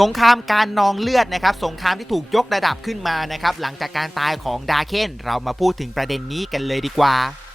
สงครามการนองเลือดนะครับสงครามที่ถูกยกระดับขึ้นมานะครับหลังจากการตายของดาเคนเรามาพูดถึงประเด็นนี้กันเลยดีกว่า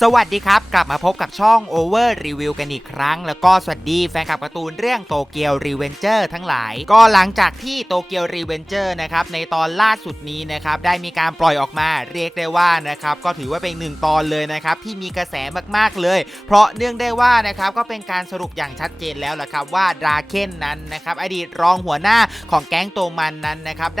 สวัสดีครับ กลับมาพบกับช่อง Over Review กันอีกครั้ง แล้วก็สวัสดีแฟนคลับการ์ตูนเรื่องโตเกียวรีเวนเจอร์ทั้งหลาย ก็หลังจากที่โตเกียวรีเวนเจอร์นะครับในตอนล่าสุดนี้นะครับได้มีการปล่อยออกมาเรียกได้ว่านะครับก็ถือว่าเป็นหนึ่งตอนเลยนะครับที่มีกระแสมากๆเลย เพราะเนื่องได้ว่านะครับก็เป็นการสรุปอย่างชัดเจนแล้วละครับว่าดราเคนนั้นนะครับอดีตรองหัวหน้าของแก๊งโตมันนั้นนะครับไ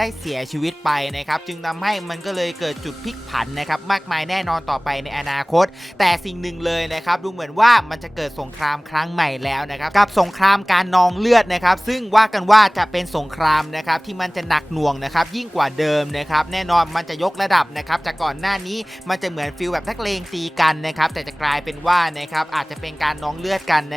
ด้เสียชีวิตไปนะครับจึงทำให้มันก็เลยเกิดจุดพลิกผันนะครับมากมายแน่นอนต่อไปในอนาคตแต่สิ่งหนึ่งเลยนะครับดูเหมือนว่ามันจะเกิดสงครามครั้งใหม่แล้วนะครับกับสงครามการนองเลือดนะครับซึ่งว่ากันว่าจะเป็นสงครามนะครับที่มันจะหนักหน่วงนะครับยิ่งกว่าเดิมนะครับแน่นอนมันจะยกระดับนะครับจากก่อนหน้านี้มันจะเหมือนฟิลแบบนักเลงตีกันนะครับแต่จะกลายเป็นว่านะครับอาจจะเป็นการนองเลือดกันน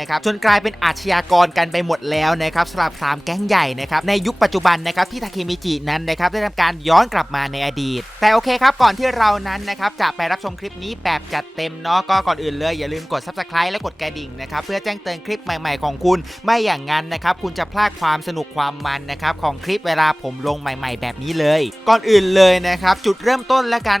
ะครับจนกลายเป็นอาชญากรกันไปหมดแล้วนะครับสำหรับสามแก๊งใหญ่นะครับในยุคปัจจุบันนะครับที่ทาเคมิจินั้นนะครับได้ทำการย้อนกลับมาในอดีต แต่โอเคครับก่อนที่เรานั้นนะครับจะไปรับชมคลิปนี้แบบจัดเต็มเนาะก็ก่อนอื่นเลยอย่าลืมกด subscribe และกดกระดิ่งนะครับเพื่อแจ้งเตือนคลิปใหม่ ๆ ของคุณ ไม่อย่างนั้นนะครับคุณจะพลาดความสนุกความมันนะครับของคลิปเวลาผมลงใหม่ ๆ แบบนี้เลย ก่อนอื่นเลยนะครับจุดเริ่มต้นและการ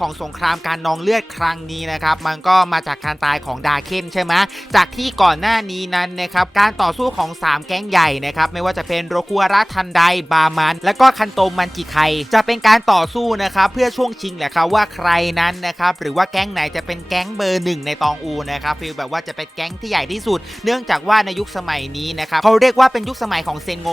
ของสงครามการนองเลือดครั้งนี้นะครับมันก็มาจากการตายของดาเคนใช่ไหมจากที่ก่อนหน้านี้นั้นนะครับการต่อสู้ของ 3 แก๊งใหญ่นะครับไม่ว่าจะเป็นโรคุอาระทันไดบามัน และก็คันโตมันจิไคจะเป็นการต่อสู้นะครับเพื่อช่วงชิงแหละครับว่าใครนั้นนะครับหรือว่าแก๊งไหนจะเป็นแก๊งเบอร์หนึ่งในตองอูนะครับฟีลแบบว่าจะเป็นแก๊งที่ใหญ่ที่สุด เนื่องจากว่าในยุคสมัยนี้นะครับเขาเรียกว่าเป็นยุคสมัยของเซนโง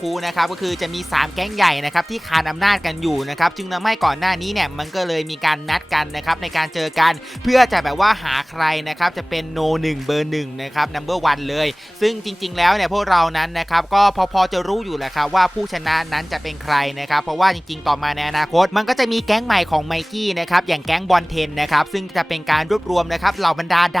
คุนะครับก็คือจะมี 3 แก๊งใหญ่นะครับที่คานอำนาจกันอยู่นะครับจึงทำให้ก่อนหน้านี้เนี่ยมันก็เลยมีการนัดกันนะครับในการเจอกันเพื่อจะแบบว่าหาใครนะครับจะเป็นโนหนึ่งเบอร์หนึ่งนะครับนัมเบอร์วันเลย ซึ่งจริง ๆ แล้วเนี่ยพวกเรานั้นนะครับก็พอพอจะรู้อยู่แหละครับว่าผู้ชนะนั้นจะเป็นใครนะครับเพราะว่าจริง ๆ ต่อมาในอนาคต มันก็จะมีแก๊งใหม่ของไมกี้นะครับอย่างแก๊งบอลเทนนะครับซึ่งจะเป็นการรวบรวมนะครับเหล่าบรรดาด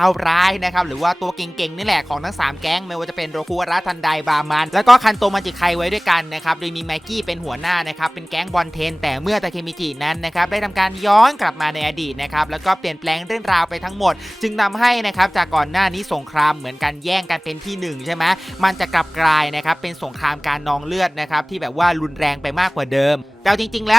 าวร้ายนะครับหรือว่าตัวเก่งๆนี่แหละของทั้ง 3 แก๊งไม่ว่าจะเป็นโรคุระทันไดบามัน แล้วก็คันโตมันจิไคไว้ด้วยกันนะครับโดยมีไมกี้เป็นหัวหน้านะครับเป็นแก๊งบอลเทน แต่เมื่อตาเคมิจินั้นนะครับได้ทำการย้อนกลับมาในอดีตนะครับแล้วก็เปลี่ยนแปลงเรื่องราวไปทั้งหมด จึงทำให้นะครับจากก่อนหน้านี้สงครามเหมือนกันแย่งกันเป็นที่หนึ่งใช่ไหมมันจะกลับกลายนะครับเป็นสงครามการนองเลือดนะครับที่แบบว่ารุนแรงไปมากกว่าเดิมแต่จริง ๆ แล้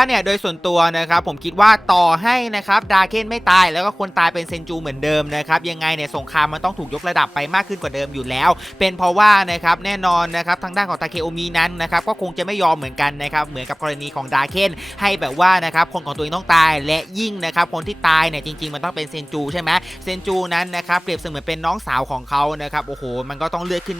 วเนี่ยโดยส่วนตัวนะครับผมคิดว่าต่อให้นะครับดาเคนไม่ตายแล้วก็คนตายเป็นเซนจูเหมือนเดิมนะครับยังไงเนี่ยสงครามมันต้องถูกยกระดับไปมากขึ้นกว่าเดิมอยู่แล้ว เป็นเพราะว่านะครับแน่นอนนะครับทางด้านของตาเคโอมีนั้นนะครับก็คงจะไม่ยอมเหมือนกันนะครับเหมือนกับกรณีของดาเคนให้แบบว่านะครับคนของตัวเองต้องตายและยิ่งนะครับคนที่ตายเนี่ยจริง ๆ มันต้องเป็นเซนจูใช่ไหมเซนจูนั้นนะครับเปรียบเสมือนเป็นน้องสาวของเขานะครับโอ้โห มันก็ต้องเลือดขึ้น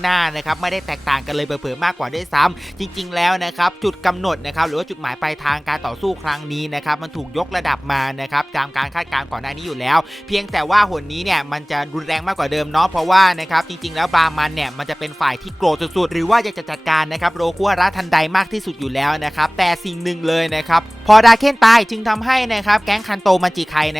หน้านะครับไม่ได้แตกต่างกันเลยเผลอๆมากกว่าด้วยซ้ำจริง ๆ แล้วนะครับจุดกำหนดนะครับหรือว่าจุดหมายปลายทางการต่อสู้ครั้งนี้นะครับมันถูกยกระดับมานะครับตามการคาดการณ์ก่อนหน้านี้อยู่แล้ว เพียงแต่ว่าหนนี้เนี่ยมันจะรุนแรงมากกว่าเดิมเนาะเพราะว่านะครับจริงๆ แล้วบามันเนี่ยมันจะเป็นฝ่ายที่โกรธสุดๆหรือว่าอยากจะจัดการนะครับโรคุอาระทันใดมากที่สุดอยู่แล้วนะครับแต่สิ่งหนึ่งเลยนะครับพอดาเคนตายจึงทำให้นะครับแก๊งคันโตมันจิไคน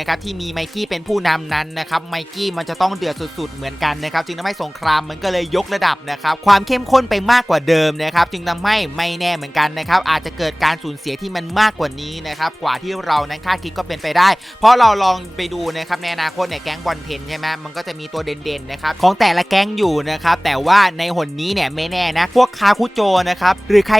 ะครับที่มีไมกี้เป็นผู้นำนั้นนะครับไมกี้มันจะต้องเดือดสุดๆเหมือนกันนะครับจึงทำให้สงครามมันก็เลยยกระดับนะครับความเข้มข้นไปมากกว่าเดิมนะครับจึงทำให้ไม่แน่เหมือนกันนะครับอาจจะเกิดการสูญเสียที่มันมากกว่านี้นะครับกว่าที่เรานั้นคาดคิดก็เป็นไปได้ เพราะเราลองไปดูนะครับในอนาคตเนี่ยแก๊งบอลเทนใช่ไหมมันก็จะมีตัวเด่นๆนะครับของแต่ละแก๊งอยู่นะครับแต่ว่าในหนนี้เนี่ยไม่แน่นะพวกคาคุโจนะครับหรือใคร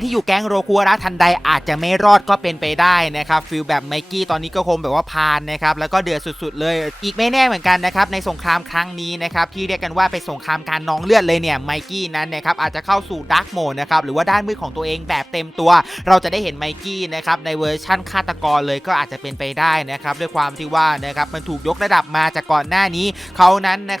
ที่อยู่แก๊งโรคุระทันใดอาจจะไม่รอดก็เป็นไปได้นะครับฟิลแบบไมกี้ตอนนี้ก็คงแบบว่าพานนะครับแล้วก็เดือดสุดๆเลย อีกไม่แน่เหมือนกันนะครับในสงครามครั้งนี้นะครับที่เรียกกันว่าเป็นสงครามการนองเลือดเลยเนี่ยไมกี้นั้นนะครับอาจจะเข้าสู่ดาร์กโหมดนะครับหรือว่าด้านมืดของตัวเองแบบเต็มตัว เราจะได้เห็นไมกี้นะครับในเวอร์ชั่นฆาตกรเลยก็อาจจะเป็นไปได้นะครับด้วยความที่ว่านะครับมันถูกยกระดับมาจากก่อนหน้านี้เขานั้นนะ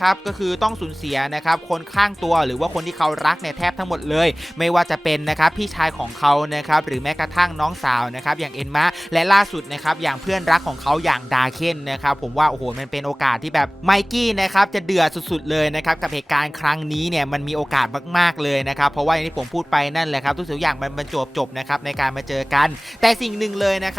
ครับก็คือต้องสูญเสียนะครับคนข้างตัวหรือว่าคนที่เขารักเนี่ยแทบทั้งหมดเลย ไม่ว่าจะเป็นนะครับพี่ชายของเขานะครับหรือแม้กระทั่งน้องสาวนะครับอย่างเอ็นมาและล่าสุดนะครับอย่างเพื่อนรักของเขาอย่างดาเคนนะครับผมว่าโอ้โหมันเป็นโอกาสที่แบบไมกี้นะครับจะเดือดสุดๆเลยนะครับกับเหตุการณ์ครั้งนี้เนี่ยมันมีโอกาสมากๆเลยนะครับเพราะว่าอย่างที่ผมพูดไปนั่นแหละครับทุกสิ่งอย่างมันบรรจบจบนะครับในการมาเจอกันแต่สิ่งหนึ่งเลยนะค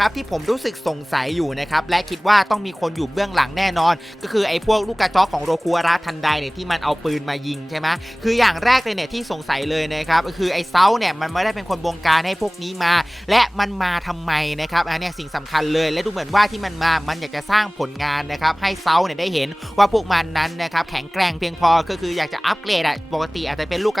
รับที่ผมรู้สึกสงสัยอยู่นะครับและคิดว่าต้องมีคนอยู่เบื้องหลังแน่นอน ก็คือไอ้พวกลูกกระจอกของโรคุอาระทันไดเนี่ยที่มันเอาปืนมายิงใช่ไหมคืออย่างแรกเลยเนี่ยที่สงสัยเลยนะครับคือไอ้เซาเนี่ยมันไม่ได้เป็นคนบงการให้พวกนี้มา และมันมาทำไมนะครับอันนี้สิ่งสำคัญเลยและดูเหมือนว่าที่มันมามันอยากจะสร้างผลงานนะครับให้เซาเนี่ยได้เห็นว่าพวกมันนั้นนะครับแข็งแกร่งเพียงพอก็คืออยากจะอัปเกรดอะปกติอาจจะเป็นลูกก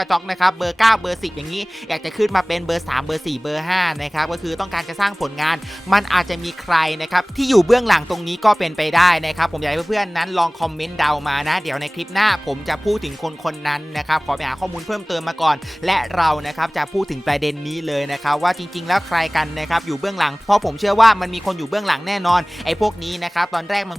ระจอกนะครับเบอร์ 9 เบอร์ 10 อย่างนี้ อยากจะขึ้นมาเป็นเบอร์ 3 เบอร์ 4 เบอร์ 5 นะครับก็คือต้องการจะสร้างผลงาน มันอาจจะมีใครนะครับที่อยู่เบื้องหลังตรงนี้ก็เป็นไปได้นะครับ ผมอยากให้เพื่อนๆนั้นลองคอมเมนต์เดามานะ เดี๋ยวในคลิปหน้าผมจะพูดถึงคนคนนั้นนะครับขอไปหาข้อมูลเพิ่มเติมมาก่อน และเรานะครับจะพูดถึงประเด็นนี้เลยนะครับว่าจริง ๆ แล้วใครกันนะครับอยู่เบื้องหลัง เพราะผมเชื่อว่ามันมีคนอยู่เบื้องหลังแน่นอนไอ้พวกนี้นะครับตอนแรกมัน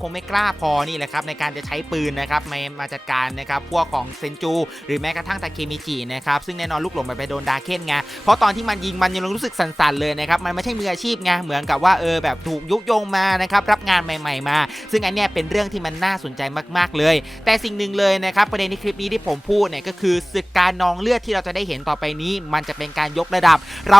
คงไม่กล้าพอนี่แหละครับในการจะใช้ปืนนะครับมามาจัดการนะครับพวกของเซนจู หรือแม้กระทั่งตาเคมิจินะครับซึ่งแน่นอนลูกหลงไปไปโดนดาเคนไงเพราะตอนที่มันยิงมันยังรู้สึกสั่นๆเลยนะครับมันไม่ใช่มืออาชีพไงเหมือนกับว่าเออแบบถูกยุยงมานะครับรับงานใหม่ ๆ มา ซึ่งอันเนี้ยเป็นเรื่องที่มันน่าสนใจมากๆเลย แต่สิ่งหนึ่งเลยนะครับประเด็นในคลิปนี้ที่ผมพูดเนี่ยก็คือศึกการนองเลือดที่เราจะได้เห็นต่อไปนี้ มันจะเป็นการยกระดับ เรา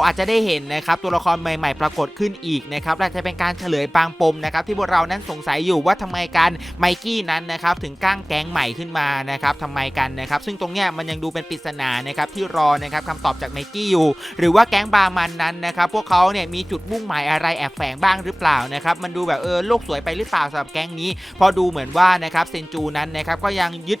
อาจจะได้เห็นนะครับตัวละครใหม่ ๆ ปรากฏขึ้นอีกนะครับและจะเป็นการเฉลยบางปมนะครับที่พวกเรานั้นสงสัยอยู่ว่าทำไมกันไมกี้นั้นนะครับถึงก้างแก๊งใหม่ขึ้นมานะครับทำไมกันนะครับซึ่งตรงเนี้ยมันยังดูเป็นปริศนานะครับที่รอนะครับคำตอบจากไมกี้อยู่ หรือว่าแก๊งบาร์มันนั้นนะครับพวกเขาเนี่ยมีจุดมุ่งหมายอะไรแอบแฝงบ้างหรือเปล่านะครับมันดูแบบเออโลกสวยไปหรือเปล่าสำหรับแก๊งนี้ พอดูเหมือนว่านะครับเซนจูนั้นนะครับก็ยังยึด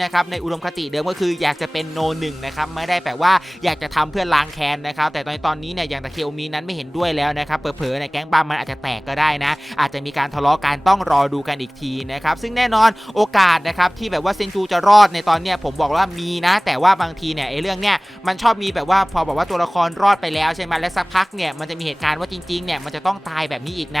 นะครับในอุดมคติเดิมก็คืออยากจะเป็นโนหนึ่งนะครับไม่ได้แปลว่าอยากจะทำเพื่อล้างแค้นนะครับแต่ตอนตอนนี้เนี่ยอย่างตะเคโอมีนั้นไม่เห็นด้วยแล้วนะครับเผลอๆในแก๊งบ้ามันอาจจะแตกก็ได้นะ อาจจะมีการทะเลาะกันต้องรอดูกันอีกทีนะครับซึ่งแน่นอนโอกาสนะครับที่แบบว่าเซนจูจะรอดในตอนเนี้ยผมบอกว่ามีนะ แต่ว่าบางทีเนี่ยไอ้เรื่องเนี้ยมันชอบมีแบบว่าพอบอกว่าตัวละครรอดไปแล้วใช่ไหมและสักพักเนี่ยมันจะมีเหตุการณ์ว่าจจริงๆเนี่ยมันจะต้องตายแบบนี้อีกน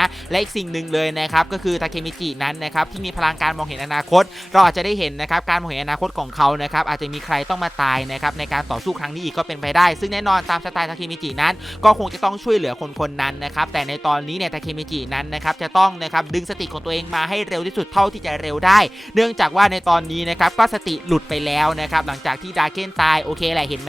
ะ และอีกสิ่งหนึ่งเลยนะครับก็คือทาเคมิจินั้นนะครับที่มีพลังการมองเห็นอนาคต เราอาจจะได้เห็นนะครับการมองเห็นอนาคตของเขานะครับอาจจะมีใครต้องมาตายนะครับในการต่อสู้ครั้งนี้อีกก็เป็นไปได้ ซึ่งแน่นอนตามสไตล์ทาเคมิจินั้น ก็คงจะต้องช่วยเหลือคนคนนั้นนะครับแต่ในตอนนี้เนี่ยทาเคมิจินั้นนะครับจะต้องนะครับดึงสติของตัวเองมาให้เร็วที่สุดเท่าที่จะเร็วได้ เนื่องจากว่าในตอนนี้นะครับก็สติหลุดไปแล้วนะครับหลังจากที่ดาเคนตายโอเคแหละเห็นไม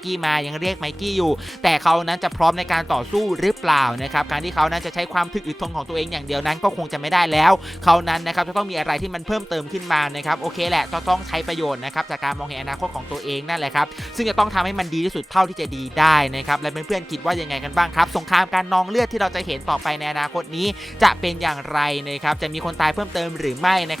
กี้มายังเรียกไมกี้อยู่ แต่เขานั้นจะพร้อมในการต่อสู้หรือเปล่านะครับการที่เขานั้นจะใช้ความถึกอึดทนของตัวเองอย่างเดียวนั้นก็คงจะไม่ได้แล้ว เขานั้นนะครับจะต้องมีอะไรที่มันเพิ่มเติมขึ้นมานะครับโอเคแหละจะต้องใช้ประโยชน์นะครับจากการมองเห็นอนาคตของตัวเองนั่นแหละครับซึ่งจะต้องทำให้มันดีที่สุดเท่าที่จะดีได้นะครับและเพื่อนๆคิดว่ายังไงกันบ้างครับ สงครามการนองเลือดที่เราจะเห็นต่อไปในอนาคตนี้ จะเป็นอย่างไรนะครับจะมีคนตายเพิ่มเติมหรือไม่นะ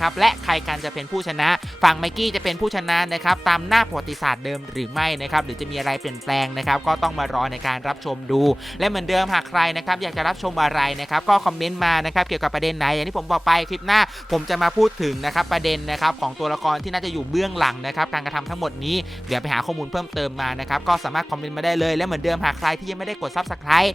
ครับและใครกันจะเป็นผู้ชนะ ฝั่งไมกี้จะเป็นผู้ชนะนะครับตามหน้าประวัติศาสตร์เดิมหรือไม่นะครับหรือจะมีอะไรเปลี่ยนแปลงนะครับก็ต้องมารอในการรับชมดู และเหมือนเดิมหากใครนะครับอยากจะรับชมอะไรนะครับก็คอมเมนต์มานะครับเกี่ยวกับประเด็นไหนอย่างที่ผมบอกไปคลิปหน้า ผมจะมาพูดถึงนะครับประเด็นนะครับของตัวละครที่น่าจะอยู่เบื้องหลังนะครับการกระทำทั้งหมดนี้เดี๋ยวไปหาข้อมูลเพิ่มเติมมานะครับก็สามารถคอมเมนต์มาได้เลยและเหมือนเดิมหากใครที่ยังไม่ได้กด subscribe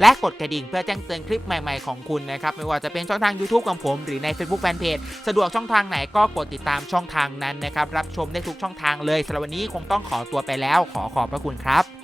และกดกระดิ่งเพื่อแจ้งเตือนคลิปใหม่ๆของคุณนะครับไม่ว่าจะเป็นช่องทาง YouTube ของผมหรือใน Facebook Fanpage สะดวกช่องทางไหนก็กดติดตามช่องทางนั้นนะครับรับชมได้ทุกช่องทางเลยสำหรับวันนี้คงต้องขอตัวไปแล้ว ขอขอบพระคุณครับ